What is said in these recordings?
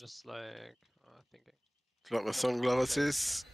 just like uh, thinking. Got my sunglasses.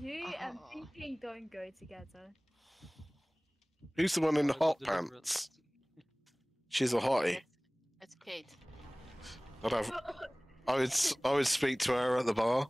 You and Oh. thinking don't go together. Who's the one in the hot deliverance. pants? She's a hottie. It's Kate. I'd have, I would s- I would speak to her at the bar.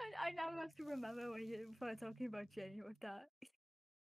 I, I now have to remember when you were talking about Jenny with that.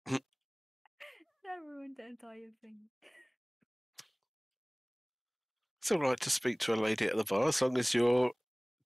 that ruined the entire thing. It's all right to speak to a lady at the bar as long as you're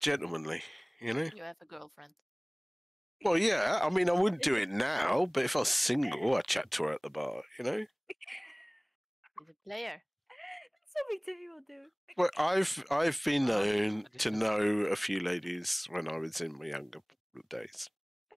gentlemanly, you know. You have a girlfriend. Well, yeah. I mean, I wouldn't do it now, but if I was single, I'd chat to her at the bar, you know. He's a player. Something Timmy will do. Well, I've I've been known to know a few ladies when I was in my younger days.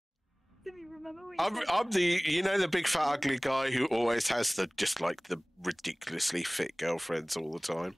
Timmy, remember when you I'm I'm the you know the big fat ugly guy who always has the just like the ridiculously fit girlfriends all the time.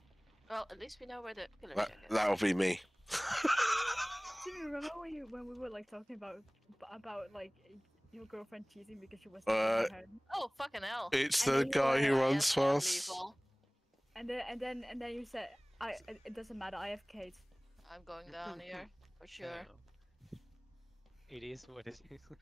Well, at least we know where the killer that, is. That'll be me. Timmy, remember when you when we were like talking about about like your girlfriend cheating because she was Uh, home, Oh, fucking hell. It's And the guy who runs yes, I'm fast. and then and then and then you said I it, it doesn't matter. I have Kate. I'm going down here for sure. It is what it is.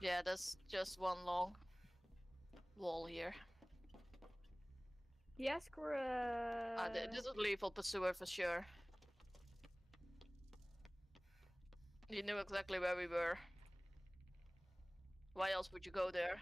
Yeah, that's just one long wall here. Yes, uh, Uh, th- this is lethal pursuer for sure. You knew exactly where we were. Why else would you go there?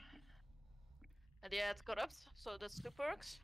And yeah, it's corrupt, so that's two perks.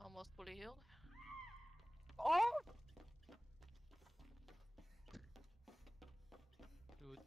Almost fully healed. Oh, Dude.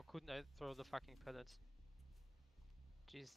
How couldn't I uh, throw the fucking pallets? Jeez.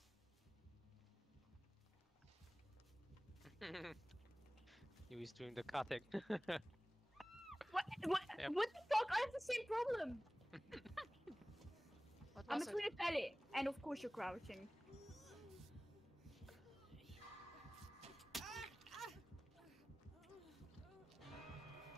he was doing the cutting. what what Yep. what the fuck? I have the same problem. What I'm was it? between a pallet, and of course you're crouching.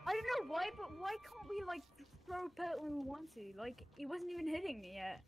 I don't know why, but why can't we like throw a pallet when we want to? Like, it wasn't even hitting me yet.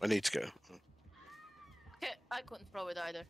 I need to go. Okay, I couldn't throw it either.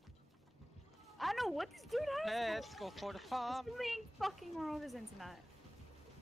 I don't know what this dude has. Let's go for the There's farm. something fucking wrong with his internet.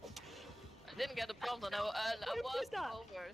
I didn't get the prompt and I, wa- I was did over.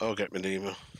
I'll get Medema. Oh,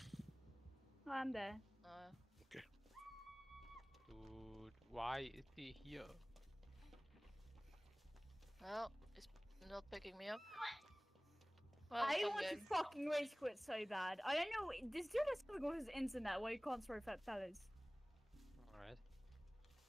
I'm there. Uh, Dude, why is he here? well, he's not picking me up. Well, I some want game. to fucking rage quit so bad. I don't know. This dude has something with his internet where you can't throw fat fellas. Alright.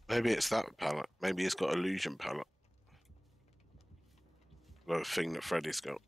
Maybe it's that pallet. Maybe it's got illusion pallet. The thing that Freddy's got.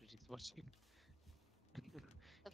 He's watching.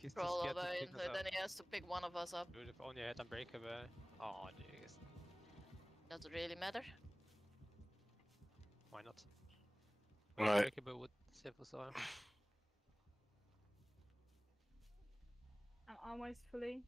Let's He's too roll scared to over pick and us up. then he has to pick one of us up. Dude, if only I had Unbreakable. Oh, jeez. Does it really matter? Why not? Right. Unbreakable would save us all. I'm almost fully.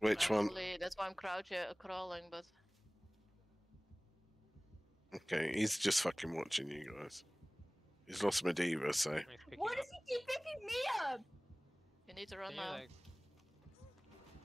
Which one? Actually, That's why I'm crouching, uh, crawling, but Okay, he's just fucking watching you guys. He's lost Medeva, so He's picking Why does he keep picking me up? You need to run Can now. like,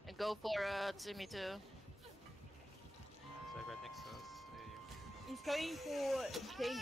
And go for uh, Timmy too. stay right next to us? He's going for Jamie.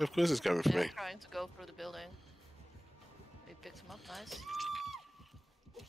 of course he's going for Yeah, me. trying to go through the building. He picked him up, nice.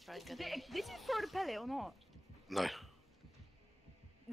Try and get Did, in. did you throw the pallet or not? No. Did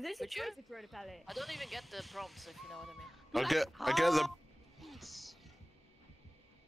you Would you? throw the pallet? I don't even get the prompts, if you know what I mean. I get I get the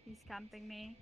He's camping me.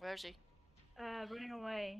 Where is he? Uh, running away.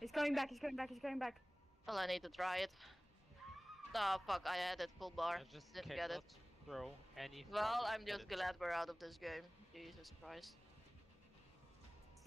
He's going back, he's going back, he's going back. Well, I need to try it. Oh fuck, I had it full bar. I just Didn't get it. cannot throw any. Well, I'm just pallets. glad we're out of this game. Jesus Christ.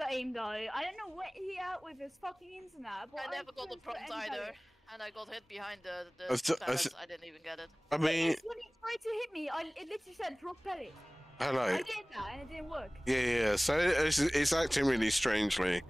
Same though. I don't know what he out with his fucking internet. But I never got the prompt either. And I got hit behind the, the I I. I didn't even get it. I mean When he tried to hit me, I it literally said drop pellet. Hello. I did that and it didn't work. Yeah, yeah. So it's, it's acting really strangely.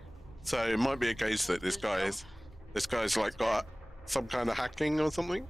So it might be a case that this Just guy is this guy's like got some kind of hacking or something.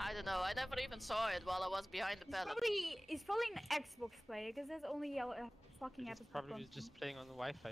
I don't know. I never even saw it while I was behind the He's pallet. probably he's probably an Xbox player because there's only a, a fucking He's Xbox. probably on- just playing on the Wi-Fi.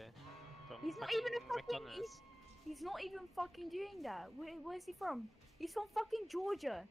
He's not even a fucking- McDonald's. He's not even fucking doing that. Where, where's he from? He's from fucking Georgia.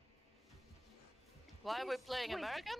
Why are we playing wait. American?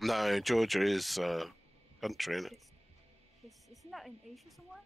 No, Georgia is uh, country, isn't it? It's, it's, isn't that in Asia somewhere?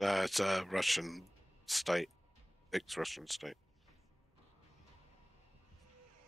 Uh, it's a Russian state, ex-Russian state.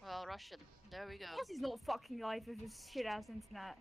Well, Russian. There we go. Of course he's not fucking live with his shit ass internet.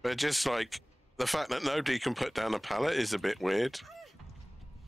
But just like the fact that nobody can put down a pallet is a bit weird.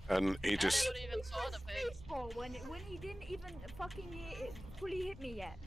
And he I just never even saw the pig. Baseball when when he didn't even fucking hit, fully hit me yet.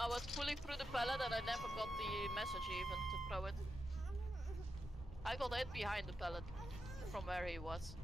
I was pulling through the pallet and I never got the message even to throw it. I got hit behind the pallet from where he was.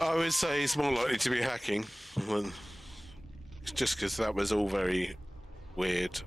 I would say he's more likely to be hacking just because that was all very weird.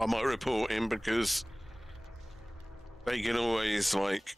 I might report him because they can always like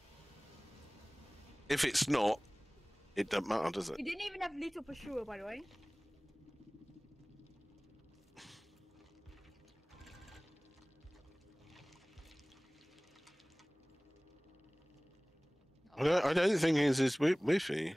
if it's not, it doesn't matter, does it? He didn't even have lethal pursuer, by the way. I don't, I don't think it's wi- Wi-Fi.